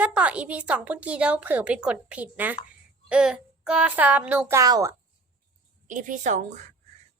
ก็ต่อ EP สองเมื่อกี้เราเผลอไปกดผิดนะ เออ ก็ซามโนกาวอะ EP สอง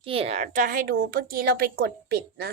นี่จะให้ดูเมื่อกี้เราไปกดปิดนะ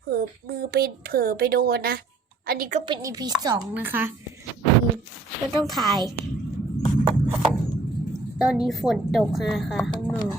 เผลอมือไปเผลอไปโดนนะ อันนี้ก็เป็น EP สองนะคะก็ต้องถ่าย ตอนนี้ฝนตกนะคะข้างนอก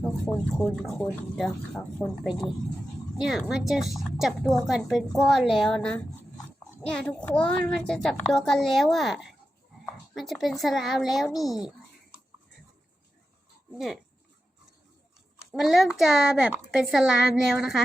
ก็คนคนคนนะคะคนไปดิเนี่ยมันจะจับตัวกันเป็นก้อนแล้วนะ เนี่ยทุกคนมันจะจับตัวกันแล้วอะ่ะ มันจะเป็นสลามแล้วนี่ เนี่ย มันเริ่มจะแบบเป็นสลามแล้วนะคะ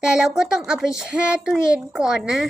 แต่เราก็ต้องเอาไปแช่ตู้เย็นก่อนนะ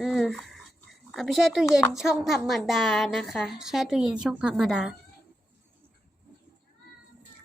อืมเอาไปแช่ตู้เย็นช่องธรรมดานะคะ แช่ตู้เย็นช่องธรรมดา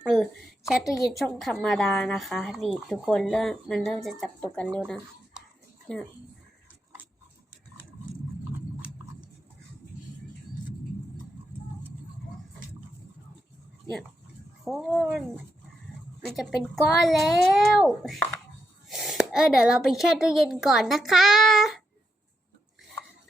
เออแช่ตู้เย็นช่องธรรมดานะคะนี่ทุกคนเริ่มมันเริ่มจะจับตัวกันเร็วนะเนี่ย เนี่ยคนมันจะเป็นก้อนแล้ว เออเดี๋ยวเราไปแช่ตู้เย็นก่อนนะคะ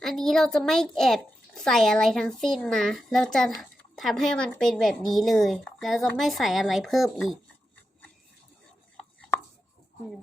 อันนี้เราจะไม่แอบใส่อะไรทั้งสิ้นนะเราจะทำให้มันเป็นแบบนี้เลย แล้วจะไม่ใส่อะไรเพิ่มอีก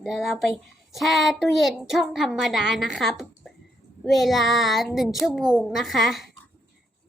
เดี๋ยวเราไปแช่ตู้เย็นช่องธรรมดานะคะ เวลาหนึ่งชั่วโมงนะคะ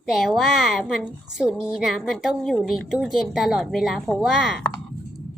แต่ว่ามันสูตรนี้นะ มันต้องอยู่ในตู้เย็นตลอดเวลา เพราะว่า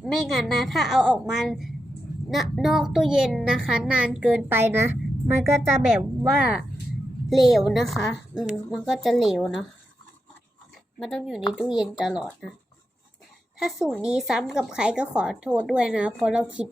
ไม่งั้นนะ ถ้าเอาออกมานนอกตู้เย็นนะคะ นานเกินไปนะ มันก็จะแบบว่าเหลวนะคะอืมมันก็จะเหลวเนาะมันต้องอยู่ในตู้เย็นตลอดนะ ถ้าสูตรนี้ซ้ำกับใครก็ขอโทษด้วยนะ เพราะเราคิด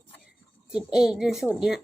คิดเองในสูตรเนี้ย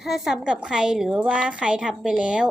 ถ้าซ้ำกับใครหรือว่าใครทำไปแล้ว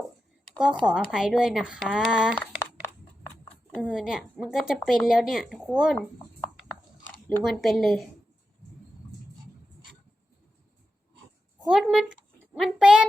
ก็ขออภัยด้วยนะคะ เออเนี่ยมันก็จะเป็นแล้วเนี่ยทุกคน หรือมันเป็นเลย โคตรมันมันเป็น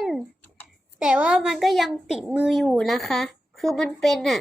แต่ว่ามันก็ยังติดมืออยู่นะคะ คือมันเป็นอะ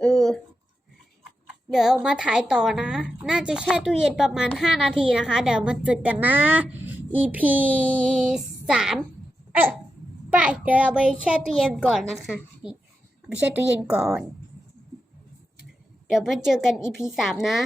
เออ เดี๋ยวเอามาถ่ายต่อนะ น่าจะแช่ตู้เย็นประมาณห้านาทีนะคะ เดี๋ยวมาเจอกันนะ EP สามเออ ไปเดี๋ยวเราไปแช่ตู้เย็นก่อนนะคะนี่ไปแช่ตู้เย็นก่อน เดี๋ยวมาเจอกันอีพีสามนะ